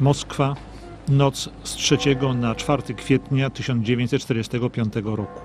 Moskwa, noc z 3 na 4 kwietnia 1945 roku.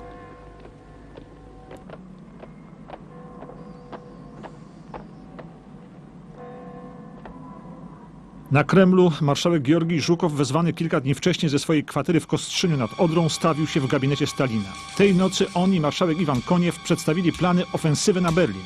Na Kremlu marszałek Georgij Żukow, wezwany kilka dni wcześniej ze swojej kwatery w Kostrzyniu nad Odrą, stawił się w gabinecie Stalina. Tej nocy on i marszałek Iwan Koniew przedstawili plany ofensywy na Berlin.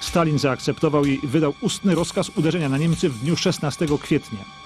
Stalin zaakceptował i wydał ustny rozkaz uderzenia na Niemcy w dniu 16 kwietnia.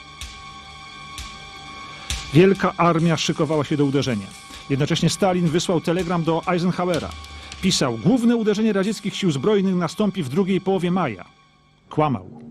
Wielka armia szykowała się do uderzenia. Jednocześnie Stalin wysłał telegram do Eisenhowera. Pisał, główne uderzenie radzieckich sił zbrojnych nastąpi w drugiej połowie maja. Kłamał.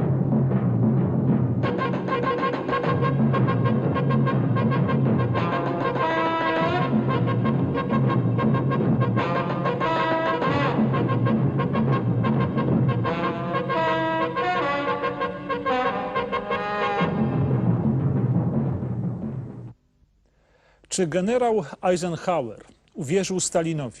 Czy generał Eisenhower uwierzył Stalinowi?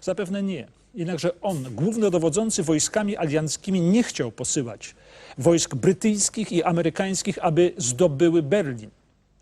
Zapewne nie. Jednakże on, głównodowodzący wojskami alianckimi, nie chciał posyłać wojsk brytyjskich i amerykańskich, aby zdobyły Berlin.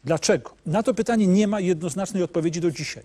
Dlaczego? Na to pytanie nie ma jednoznacznej odpowiedzi do dzisiaj.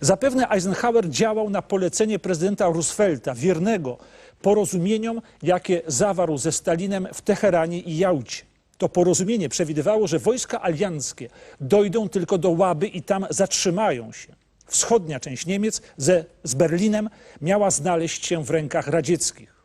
Zapewne Eisenhower działał na polecenie prezydenta Roosevelta, wiernego porozumieniom, jakie zawarł ze Stalinem w Teheranie i Jałcie. To porozumienie przewidywało, że wojska alianckie dojdą tylko do Łaby i tam zatrzymają się. Wschodnia część Niemiec ze, z Berlinem miała znaleźć się w rękach radzieckich.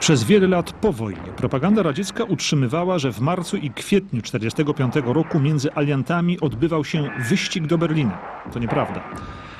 Przez wiele lat po wojnie propaganda radziecka utrzymywała, że w marcu i kwietniu 1945 roku między aliantami odbywał się wyścig do Berlina. To nieprawda.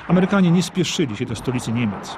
Amerykanie nie spieszyli się do stolicy Niemiec.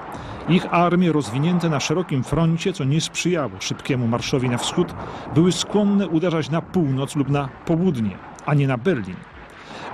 Ich armie rozwinięte na szerokim froncie, co nie sprzyjało szybkiemu marszowi na wschód, były skłonne uderzać na północ lub na południe, a nie na Berlin.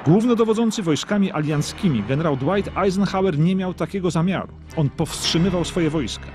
Głównodowodzący wojskami alianckimi generał Dwight Eisenhower nie miał takiego zamiaru. On powstrzymywał swoje wojska.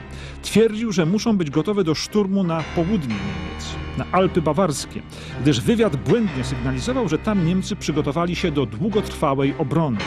Twierdził, że muszą być gotowe do szturmu na południe Niemiec, na Alpy Bawarskie, gdyż wywiad błędnie sygnalizował, że tam Niemcy przygotowali się do długotrwałej obrony.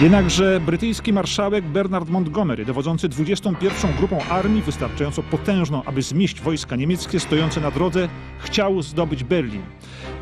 Jednakże brytyjski marszałek Bernard Montgomery, dowodzący 21. grupą armii, wystarczająco potężną, aby zmieść wojska niemieckie stojące na drodze, chciał zdobyć Berlin.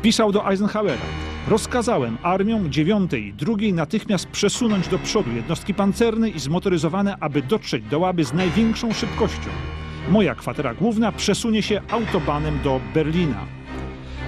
Pisał do Eisenhowera. Rozkazałem armiom 9 i 2 natychmiast przesunąć do przodu jednostki pancerne i zmotoryzowane, aby dotrzeć do Łaby z największą szybkością. Moja kwatera główna przesunie się autobanem do Berlina.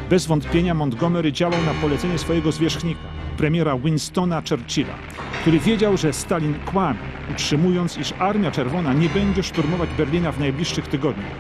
Bez wątpienia Montgomery działał na polecenie swojego zwierzchnika, premiera Winstona Churchilla, który wiedział, że Stalin kłamie, utrzymując, iż Armia Czerwona nie będzie szturmować Berlina w najbliższych tygodniach.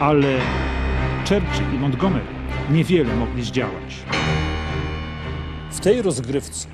Ale Churchill i Montgomery niewiele mogli zdziałać. W tej rozgrywce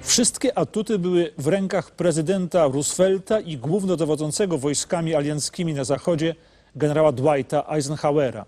wszystkie atuty były w rękach prezydenta Roosevelta i głównodowodzącego wojskami alianckimi na zachodzie generała Dwighta Eisenhowera.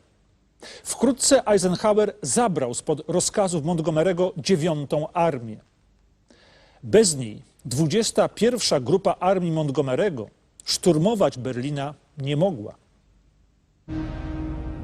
Wkrótce Eisenhower zabrał spod rozkazów Montgomery'ego dziewiątą armię. Bez niej 21. grupa armii Montgomery'ego szturmować Berlina nie mogła.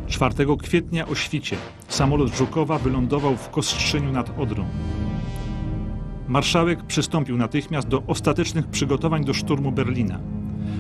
4 kwietnia o świcie samolot Żukowa wylądował w Kostrzyniu nad Odrą. Marszałek przystąpił natychmiast do ostatecznych przygotowań do szturmu Berlina.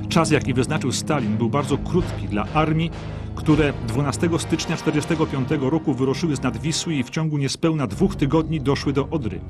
Czas, jaki wyznaczył Stalin, był bardzo krótki dla armii, które 12 stycznia 1945 roku wyruszyły z nad Wisły i w ciągu niespełna dwóch tygodni doszły do Odry.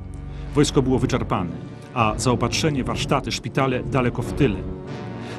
Wojsko było wyczerpane, a zaopatrzenie, warsztaty, szpitale daleko w tyle.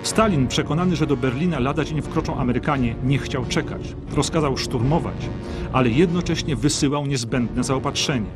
Stalin, przekonany, że do Berlina lada dzień wkroczą Amerykanie, nie chciał czekać. Rozkazał szturmować, ale jednocześnie wysyłał niezbędne zaopatrzenie.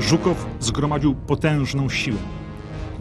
Żukow zgromadził potężną siłę.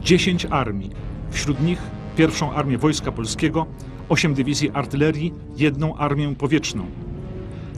10 armii, wśród nich pierwszą armię Wojska Polskiego, 8 dywizji artylerii, jedną armię powietrzną.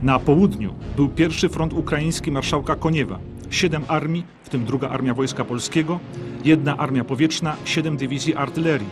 Na południu był pierwszy front ukraiński marszałka Koniewa, siedem armii, w tym druga armia Wojska Polskiego, jedna armia powietrzna, siedem dywizji artylerii.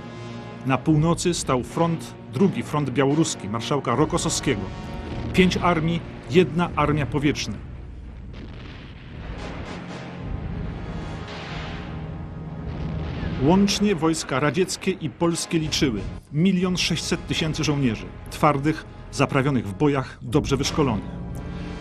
Na północy stał front, drugi front białoruski, marszałka Rokosowskiego. Pięć armii, jedna armia powietrzna. Łącznie wojska radzieckie i polskie liczyły milion sześćset tysięcy żołnierzy, twardych, zaprawionych w bojach, dobrze wyszkolonych.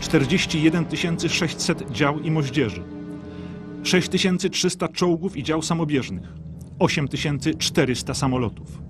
41 600 dział i moździerzy, 6300 czołgów i dział samobieżnych, 8400 samolotów.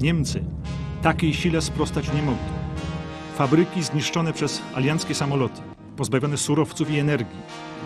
Niemcy takiej sile sprostać nie mogli. Fabryki zniszczone przez alianckie samoloty, pozbawione surowców i energii,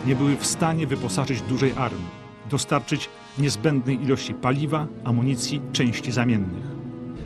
nie były w stanie wyposażyć dużej armii, dostarczyć niezbędnej ilości paliwa, amunicji, części zamiennych.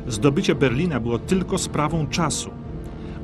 Zdobycie Berlina było tylko sprawą czasu,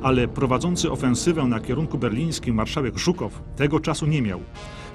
ale prowadzący ofensywę na kierunku berlińskim marszałek Żukow tego czasu nie miał.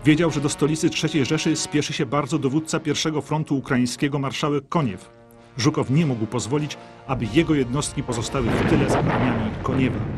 Wiedział, że do stolicy III Rzeszy spieszy się bardzo dowódca pierwszego frontu ukraińskiego marszałek Koniew. Żukow nie mógł pozwolić, aby jego jednostki pozostały w tyle za armiami Koniewa.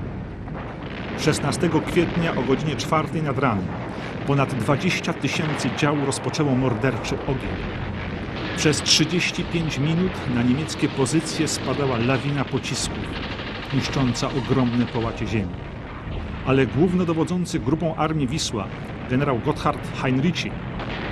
16 kwietnia o godzinie 4 nad ranem ponad 20 tysięcy dział rozpoczęło morderczy ogień. Przez 35 minut na niemieckie pozycje spadała lawina pocisków, niszcząca ogromne połacie ziemi. Ale głównodowodzący grupą armii Wisła, generał Gotthard Heinrichi,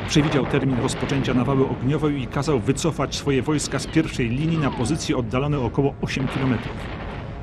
przewidział termin rozpoczęcia nawały ogniowej i kazał wycofać swoje wojska z pierwszej linii na pozycje oddalone około 8 kilometrów.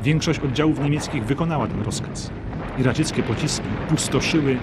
Większość oddziałów niemieckich wykonała ten rozkaz i radzieckie pociski pustoszyły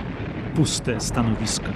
puste stanowiska.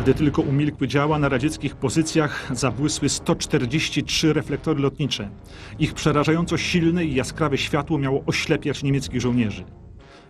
Gdy tylko umilkły działa, na radzieckich pozycjach zabłysły 143 reflektory lotnicze. Ich przerażająco silne i jaskrawe światło miało oślepiać niemieckich żołnierzy.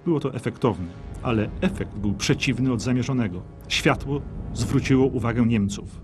Było to efektowne, ale efekt był przeciwny od zamierzonego. Światło zwróciło uwagę Niemców.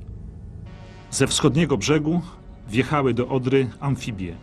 Ze wschodniego brzegu wjechały do Odry amfibie.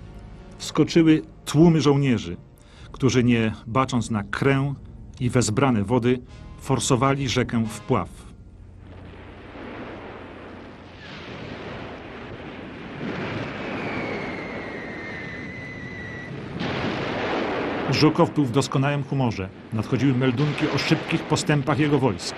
Skoczyły tłumy żołnierzy, którzy nie bacząc na krę i wezbrane wody, forsowali rzekę w pław. Żukow był w doskonałym humorze. Nadchodziły meldunki o szybkich postępach jego wojsk.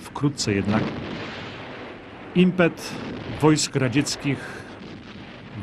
Wkrótce jednak impet wojsk radzieckich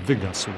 wygasł.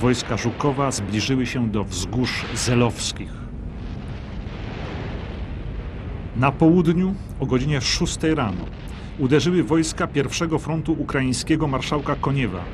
Wojska Żukowa zbliżyły się do wzgórz zelowskich. Na południu o godzinie 6 rano uderzyły wojska pierwszego frontu ukraińskiego marszałka Koniewa.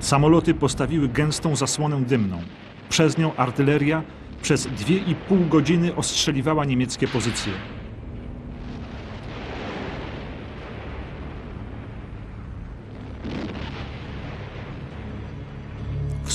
Samoloty postawiły gęstą zasłonę dymną. Przez nią artyleria przez dwie i pół godziny ostrzeliwała niemieckie pozycje.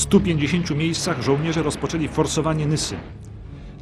150 miejscach żołnierze rozpoczęli forsowanie Nysy.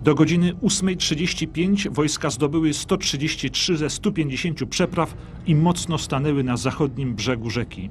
Do godziny 8.35 wojska zdobyły 133 ze 150 przepraw i mocno stanęły na zachodnim brzegu rzeki.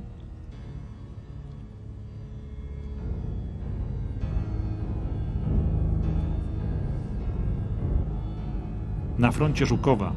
Na froncie Żukowa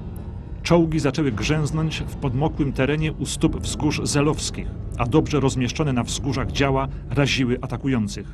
czołgi zaczęły grzęznąć w podmokłym terenie u stóp wzgórz zelowskich, a dobrze rozmieszczone na wzgórzach działa raziły atakujących.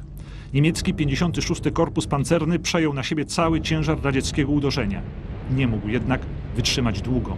Niemiecki 56. Korpus Pancerny przejął na siebie cały ciężar radzieckiego uderzenia. Nie mógł jednak wytrzymać długo.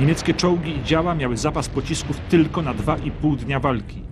Niemieckie czołgi i działa miały zapas pocisków tylko na 2,5 dnia walki.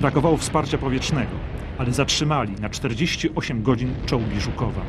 Brakowało wsparcia powietrznego, ale zatrzymali na 48 godzin czołgi Żukowa.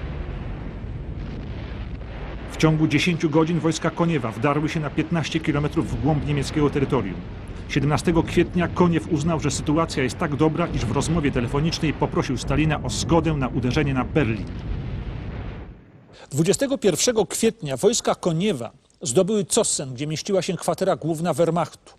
W ciągu 10 godzin wojska Koniewa wdarły się na 15 km w głąb niemieckiego terytorium. 17 kwietnia Koniew uznał, że sytuacja jest tak dobra, iż w rozmowie telefonicznej poprosił Stalina o zgodę na uderzenie na Berlin. 21 kwietnia wojska Koniewa zdobyły Cossen, gdzie mieściła się kwatera główna Wehrmachtu.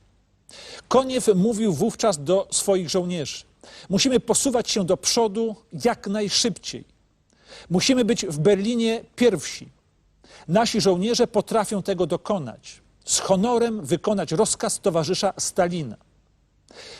Koniew mówił wówczas do swoich żołnierzy: Musimy posuwać się do przodu jak najszybciej. Musimy być w Berlinie pierwsi. Nasi żołnierze potrafią tego dokonać. Z honorem wykonać rozkaz towarzysza Stalina.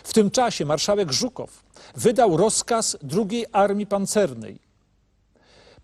W tym czasie marszałek Żukow wydał rozkaz II Armii Pancernej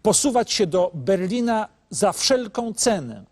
posuwać się do Berlina za wszelką cenę.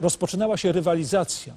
Rozpoczynała się rywalizacja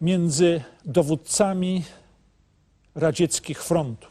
między dowódcami radzieckich frontów.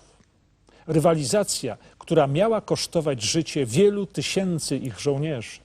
Rywalizacja, która miała kosztować życie wielu tysięcy ich żołnierzy.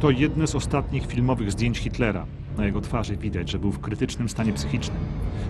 To jedne z ostatnich filmowych zdjęć Hitlera. Na jego twarzy widać, że był w krytycznym stanie psychicznym.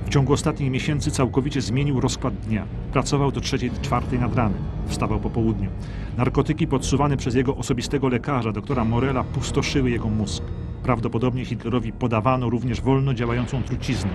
W ciągu ostatnich miesięcy całkowicie zmienił rozkład dnia. Pracował do trzeciej, czwartej nad ranem. Wstawał po południu. Narkotyki podsuwane przez jego osobistego lekarza, doktora Morela, pustoszyły jego mózg. Prawdopodobnie Hitlerowi podawano również wolno działającą truciznę.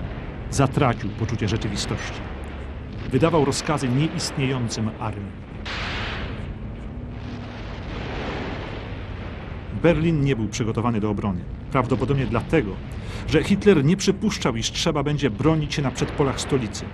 Zatracił poczucie rzeczywistości. Wydawał rozkazy nieistniejącym armii. Berlin nie był przygotowany do obrony. Prawdopodobnie dlatego, że Hitler nie przypuszczał, iż trzeba będzie bronić się na przedpolach stolicy.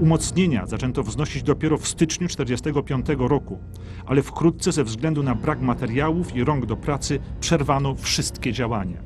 Umocnienia zaczęto wznosić dopiero w styczniu 1945 roku, ale wkrótce ze względu na brak materiałów i rąk do pracy przerwano wszystkie działania.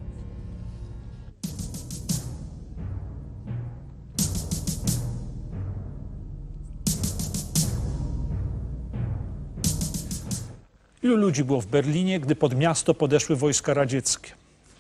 Ilu ludzi było w Berlinie, gdy pod miasto podeszły wojska radzieckie?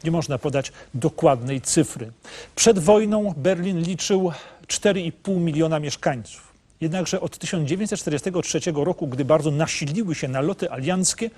Nie można podać dokładnej cyfry. Przed wojną Berlin liczył 4,5 miliona mieszkańców. Jednakże od 1943 roku, gdy bardzo nasiliły się naloty alianckie,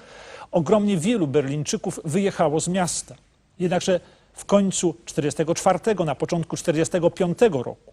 ogromnie wielu Berlińczyków wyjechało z miasta. Jednakże w końcu 1944, na początku 1945 roku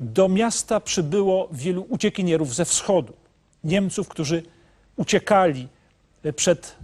do miasta przybyło wielu uciekinierów ze wschodu. Niemców, którzy uciekali przed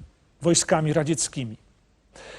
wojskami radzieckimi.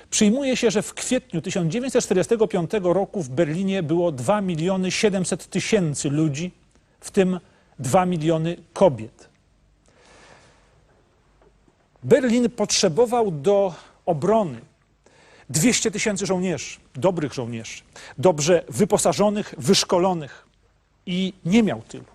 Przyjmuje się, że w kwietniu 1945 roku w Berlinie było 2 miliony 700 tysięcy ludzi, w tym 2 miliony kobiet. Berlin potrzebował do obrony 200 tysięcy żołnierzy, dobrych żołnierzy, dobrze wyposażonych, wyszkolonych i nie miał tylu.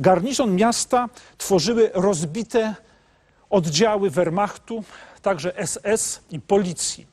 Garnizon miasta tworzyły rozbite oddziały Wehrmachtu, także SS i policji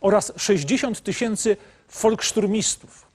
oraz 60 tysięcy folkszturmistów.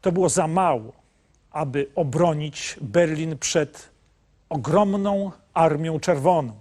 To było za mało, aby obronić Berlin przed ogromną Armią Czerwoną.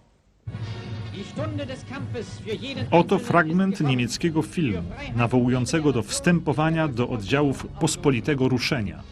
Oto fragment niemieckiego filmu, nawołującego do wstępowania do oddziałów pospolitego ruszenia.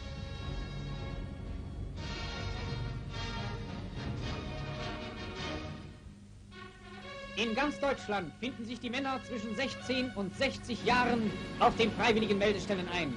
Deutschland finden sich die Männer zwischen 16 und 60 Jahren auf den freiwilligen Meldestellen ein.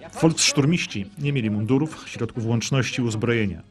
Der Volksszturmiści nie mieli mundurów, środków łączności uzbrojenia.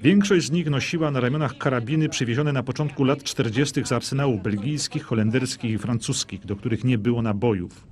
Większość z nich nosiła na ramionach karabiny przywiezione na początku lat 40. z arsenałów belgijskich, holenderskich i francuskich, do których nie było nabojów.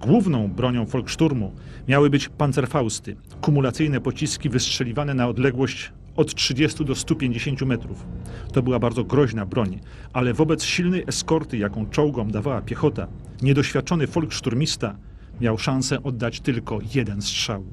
Główną bronią Volkssturmu miały być pancerfausty, kumulacyjne pociski wystrzeliwane na odległość od 30 do 150 metrów. To była bardzo groźna broń, ale wobec silnej eskorty, jaką czołgom dawała piechota, niedoświadczony Volkssturmista miał szansę oddać tylko jeden strzał.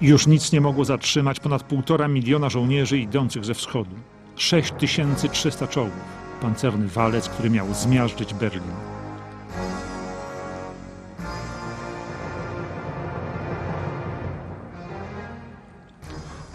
Już nic nie mogło zatrzymać ponad półtora miliona żołnierzy idących ze wschodu. 6300 czołgów. Pancerny walec, który miał zmiażdżyć Berlin.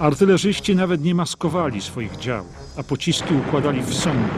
Artylerzyści nawet nie maskowali swoich dział, a pociski układali w sądy.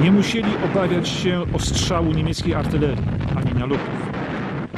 Nie musieli obawiać się ostrzału niemieckiej artylerii ani nalotów.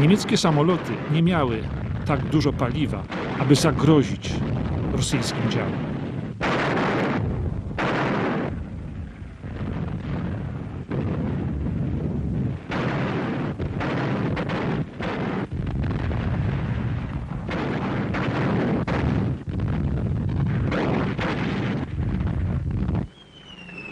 Niemieckie samoloty nie miały tak dużo paliwa, aby zagrozić rosyjskim działom.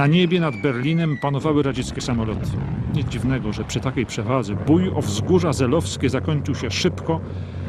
Na niebie nad Berlinem panowały radzieckie samoloty. Nic dziwnego, że przy takiej przewadze bój o wzgórza zelowskie zakończył się szybko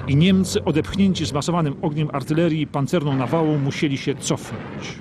i Niemcy, odepchnięci zmasowanym ogniem artylerii i pancerną nawałą, musieli się cofnąć.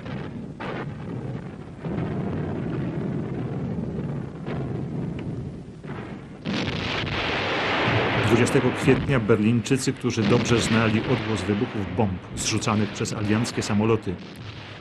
Dwudziestego kwietnia Berlińczycy, którzy dobrze znali odgłos wybuchów bomb zrzucanych przez alianckie samoloty,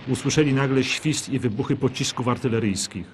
usłyszeli nagle świst i wybuchy pocisków artyleryjskich.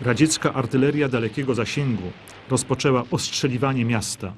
Radziecka artyleria dalekiego zasięgu rozpoczęła ostrzeliwanie miasta.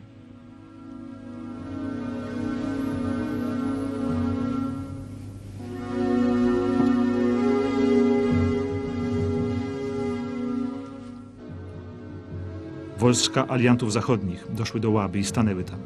Wojska aliantów zachodnich doszły do Łaby i stanęły tam.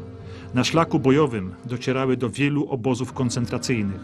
Na szlaku bojowym docierały do wielu obozów koncentracyjnych.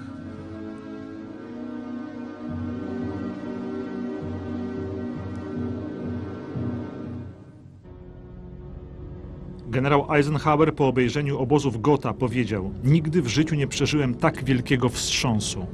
Generał Eisenhower po obejrzeniu obozów Gotha powiedział: Nigdy w życiu nie przeżyłem tak wielkiego wstrząsu.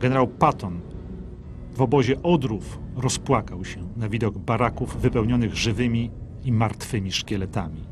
Generał Patton w obozie Odrów rozpłakał się na widok baraków wypełnionych żywymi i martwymi szkieletami.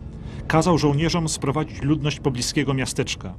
Kazał żołnierzom sprowadzić ludność pobliskiego miasteczka.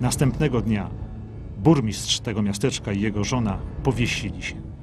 Następnego dnia burmistrz tego miasteczka i jego żona powiesili się.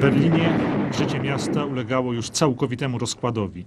Berlinie życie miasta ulegało już całkowitemu rozkładowi.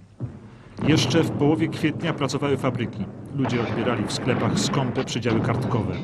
Jeszcze w połowie kwietnia pracowały fabryki. Ludzie odbierali w sklepach skąpe przydziały kartkowe.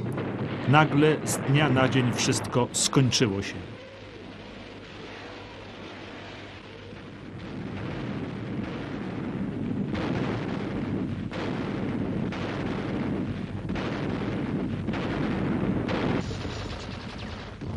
Nagle z dnia na dzień wszystko skończyło się.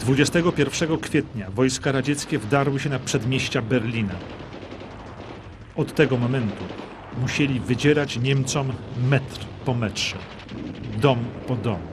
Dwudziestego pierwszego kwietnia wojska radzieckie wdarły się na przedmieścia Berlina. Od tego momentu musieli wydzierać Niemcom metr po metrze, dom po domu.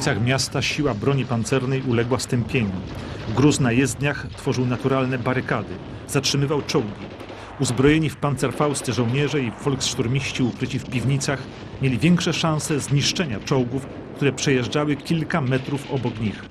Na ulicach miasta siła broni pancernej uległa stępieniu. Gruz na jezdniach tworzył naturalne barykady, zatrzymywał czołgi. Uzbrojeni w pancerfausty żołnierze i volkssturmiści ukryci w piwnicach mieli większe szanse zniszczenia czołgów, które przejeżdżały kilka metrów obok nich.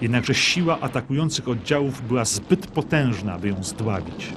Jednakże siła atakujących oddziałów była zbyt potężna, by ją zdławić.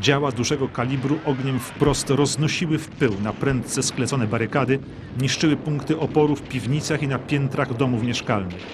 Działa dużego kalibru ogniem wprost roznosiły w pył na prędce sklecone barykady, niszczyły punkty oporu w piwnicach i na piętrach domów mieszkalnych.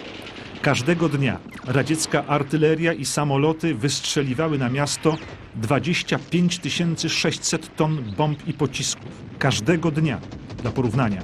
Każdego dnia radziecka artyleria i samoloty wystrzeliwały na miasto 25 600 ton bomb i pocisków. Każdego dnia, dla porównania,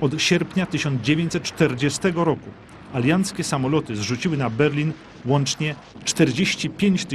od sierpnia 1940 roku alianckie samoloty zrzuciły na Berlin łącznie 45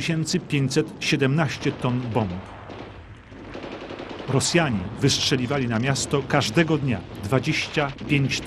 517 ton bomb. Rosjanie wystrzeliwali na miasto każdego dnia 25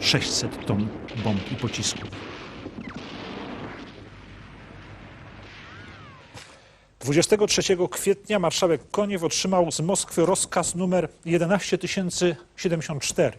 600 ton bomb i pocisków. 23 kwietnia marszałek Koniew otrzymał z Moskwy rozkaz numer 11074.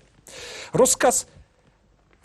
Rozkaz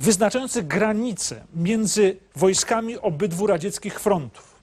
wyznaczający granice między wojskami obydwu radzieckich frontów.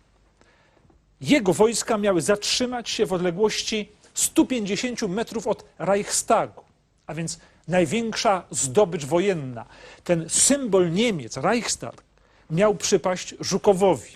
Jego wojska miały zatrzymać się w odległości 150 metrów od Reichstagu, a więc największa zdobycz wojenna. Ten symbol Niemiec, Reichstag, miał przypaść Żukowowi.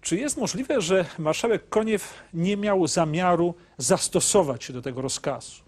Czy jest możliwe, że marszałek Koniew nie miał zamiaru zastosować się do tego rozkazu?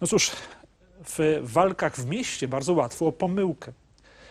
No cóż, w walkach w mieście bardzo łatwo o pomyłkę.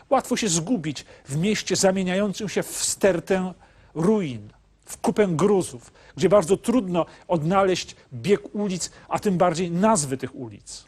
Łatwo się zgubić w mieście zamieniającym się w stertę ruin, w kupę gruzów, gdzie bardzo trudno odnaleźć bieg ulic, a tym bardziej nazwy tych ulic.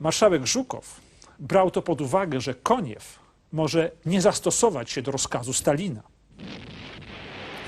Marszałek Żukow brał to pod uwagę, że Koniew może nie zastosować się do rozkazu Stalina.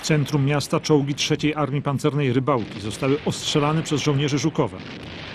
Centrum miasta czołgi III Armii Pancernej Rybałki zostały ostrzelane przez żołnierzy Żukowa.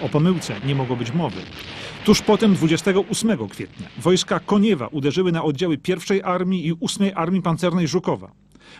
O pomyłce nie mogło być mowy. Tuż potem, 28 kwietnia, wojska Koniewa uderzyły na oddziały I Armii i VIII Armii Pancernej Żukowa.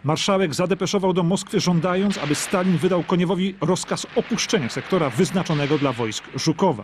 Marszałek zadepeszował do Moskwy żądając, aby Stalin wydał Koniewowi rozkaz opuszczenia sektora wyznaczonego dla wojsk Żukowa.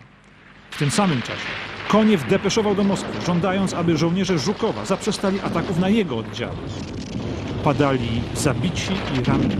W tym samym czasie Koniew depeszował do Moskwy, żądając, aby żołnierze Żukowa zaprzestali ataków na jego oddziały padali zabici i ranni.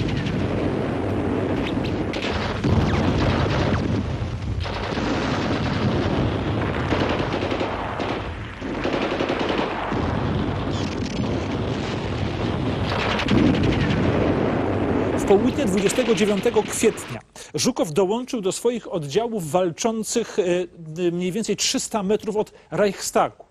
W południe 29 kwietnia Żukow dołączył do swoich oddziałów walczących e, mniej więcej 300 metrów od Reichstagu.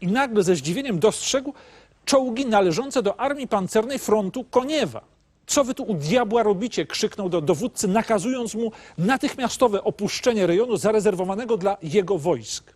I nagle ze zdziwieniem dostrzegł czołgi należące do armii pancernej frontu Koniewa. Co wy tu u diabła robicie? krzyknął do dowódcy, nakazując mu natychmiastowe opuszczenie rejonu zarezerwowanego dla jego wojsk.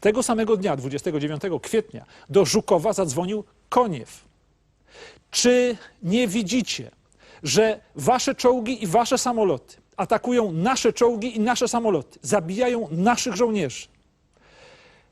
Tego samego dnia, 29 kwietnia, do Żukowa zadzwonił Koniew. Czy nie widzicie, że wasze czołgi i wasze samoloty atakują nasze czołgi i nasze samoloty, zabijają naszych żołnierzy?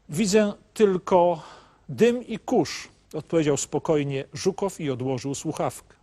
Widzę tylko dym i kurz, odpowiedział spokojnie Żukow i odłożył słuchawkę.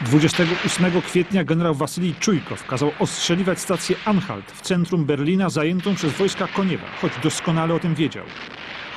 28 kwietnia generał Wasylij Czujkow kazał ostrzeliwać stację Anhalt w centrum Berlina zajętą przez wojska Koniewa, choć doskonale o tym wiedział.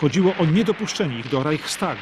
Chodziło o niedopuszczenie ich do Reichstagu.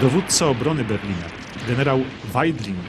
Dowódca obrony Berlina, generał Weidling,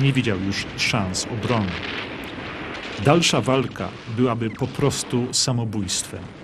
nie widział już szans obrony. Dalsza walka byłaby po prostu samobójstwem.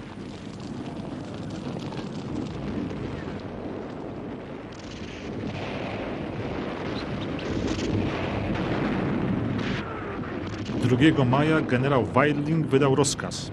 Drugiego maja generał Weidling wydał rozkaz.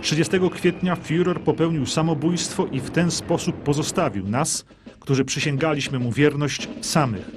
30 kwietnia Führer popełnił samobójstwo i w ten sposób pozostawił nas, którzy przysięgaliśmy mu wierność, samych.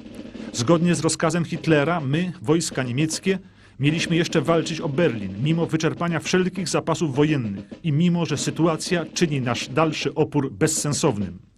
Zgodnie z rozkazem Hitlera, my, wojska niemieckie, mieliśmy jeszcze walczyć o Berlin, mimo wyczerpania wszelkich zapasów wojennych i mimo, że sytuacja czyni nasz dalszy opór bezsensownym.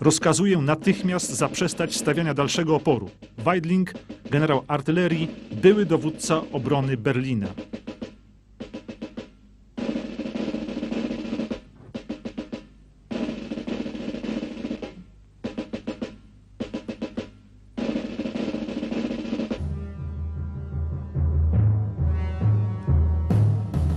Rozkazuję natychmiast zaprzestać stawiania dalszego oporu. Weidling, generał artylerii, były dowódca obrony Berlina.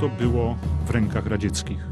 Miasto było w rękach radzieckich.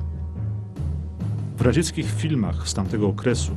W radzieckich filmach z tamtego okresu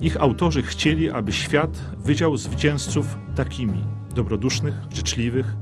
ich autorzy chcieli, aby świat wydział zwycięzców takimi dobrodusznych, życzliwych,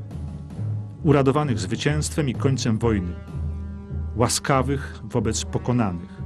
uradowanych zwycięstwem i końcem wojny, łaskawych wobec pokonanych.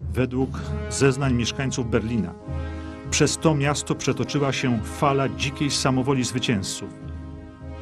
Według zeznań mieszkańców Berlina, przez to miasto przetoczyła się fala dzikiej samowoli zwycięzców,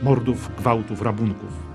mordów, gwałtów, rabunków.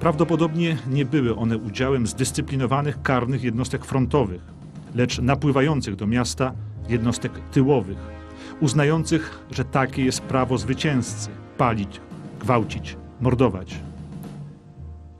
Prawdopodobnie nie były one udziałem zdyscyplinowanych karnych jednostek frontowych, lecz napływających do miasta jednostek tyłowych, uznających, że takie jest prawo zwycięzcy palić, gwałcić, mordować.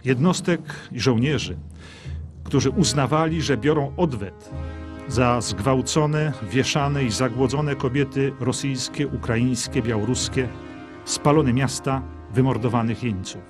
Jednostek i żołnierzy, którzy uznawali, że biorą odwet za zgwałcone, wieszane i zagłodzone kobiety rosyjskie, ukraińskie, białoruskie, spalone miasta, wymordowanych jeńców.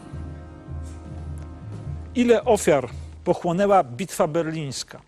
Ile ofiar pochłonęła bitwa berlińska?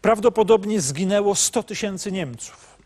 Prawdopodobnie zginęło 100 tysięcy Niemców.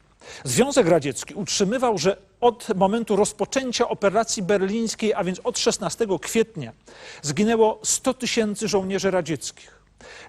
Związek Radziecki utrzymywał, że od momentu rozpoczęcia operacji berlińskiej, a więc od 16 kwietnia, zginęło 100 tysięcy żołnierzy radzieckich.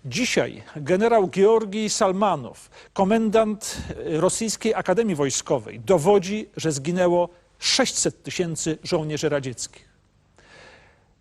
Dzisiaj generał Georgij Salmanow, komendant Rosyjskiej Akademii Wojskowej, dowodzi, że zginęło 600 tysięcy żołnierzy radzieckich.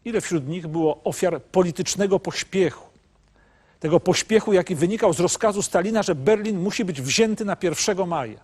Ile wśród nich było ofiar politycznego pośpiechu? Tego pośpiechu, jaki wynikał z rozkazu Stalina, że Berlin musi być wzięty na 1 maja.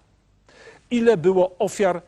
Ile było ofiar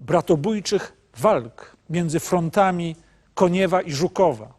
bratobójczych walk między frontami Koniewa i Żukowa?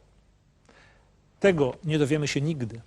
Tego nie dowiemy się nigdy.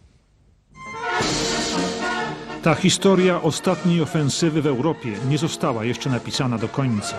Ta historia ostatniej ofensywy w Europie nie została jeszcze napisana do końca.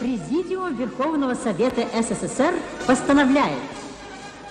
Президиум Верховного Совета СССР постановляет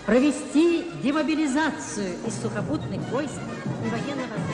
провести демобилизацию из сухопутных войск и военно-воздушных